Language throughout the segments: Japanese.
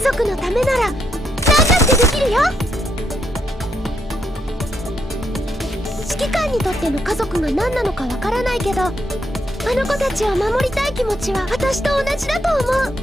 族のためなら何だってできるよ。指揮官にとっての家族が何なのかわからないけどあの子たちを守りたい気持ちは私と同じだと思う。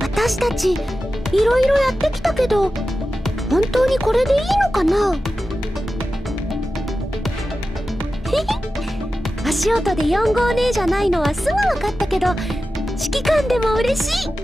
私たちいろいろやってきたけど本当にこれでいいのかな？足音で4号ねじゃないのはすぐ分かったけど指揮官でも嬉しい。